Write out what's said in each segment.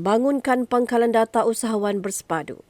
Bangunkan pangkalan data usahawan bersepadu.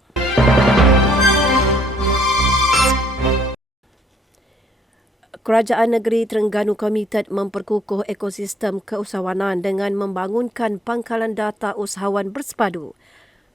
Kerajaan Negeri Terengganu komited memperkukuh ekosistem keusahawanan dengan membangunkan pangkalan data usahawan bersepadu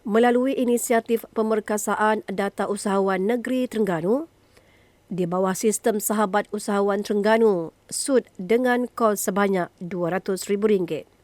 melalui inisiatif pemerkasaan data usahawan negeri Terengganu di bawah sistem sahabat usahawan Terengganu SUD dengan kos sebanyak RM200,000.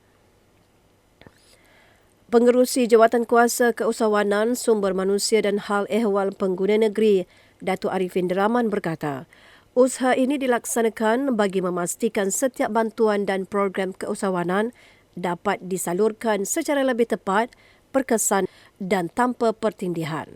Pengerusi Jawatan Kuasa Keusahawanan Sumber Manusia dan Hal Ehwal Pengguna Negeri Datuk Arifin Deraman berkata, usaha ini dilaksanakan bagi memastikan setiap bantuan dan program keusahawanan dapat disalurkan secara lebih tepat, berkesan dan tanpa pertindihan.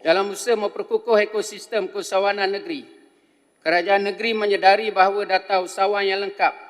Dalam usaha memperkukuh ekosistem keusahawanan negeri, kerajaan negeri menyedari bahawa data usahawan yang lengkap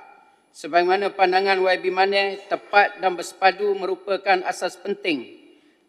sebagaimana pandangan YB Mane tepat dan bersepadu merupakan asas penting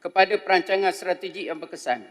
kepada perancangan strategi yang berkesan.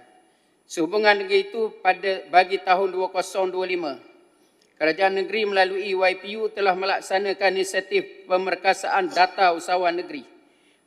Sehubungan dengan itu, pada bagi tahun 2025, kerajaan negeri melalui YPU telah melaksanakan inisiatif pemerkasaan data usahawan negeri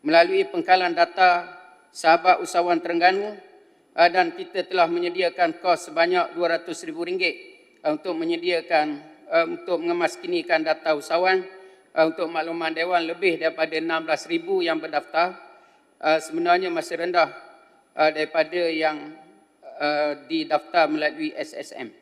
melalui pengkalan data sahabat usahawan Terengganu ah, dan kita telah menyediakan kos sebanyak RM200,000 untuk menyediakan ah, untuk mengemaskinikan data usahawan uh, untuk makluman Dewan lebih daripada 16,000 yang berdaftar uh, sebenarnya masih rendah uh, daripada yang didaftar melalui SSM.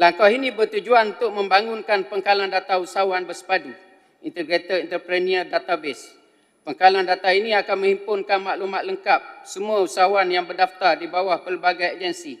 Langkah ini bertujuan untuk membangunkan pengkalan data usahawan bersepadu, Integrated Entrepreneur Database. Pengkalan data ini akan menghimpunkan maklumat lengkap semua usahawan yang berdaftar di bawah pelbagai agensi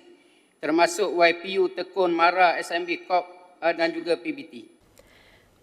termasuk YPU, Tekun, MARA, SMB Corp dan juga PBT.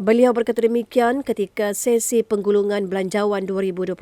Beliau berkata demikian ketika sesi penggulungan belanjawan 2026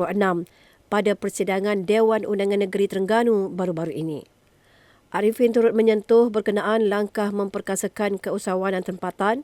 pada persidangan Dewan Undangan Negeri Terengganu baru-baru ini. Arifin turut menyentuh berkenaan langkah memperkasakan keusahawanan tempatan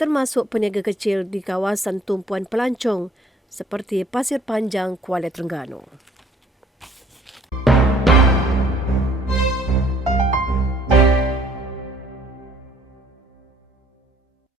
termasuk peniaga kecil di kawasan tumpuan pelancong seperti Pasir Panjang, Kuala Terengganu.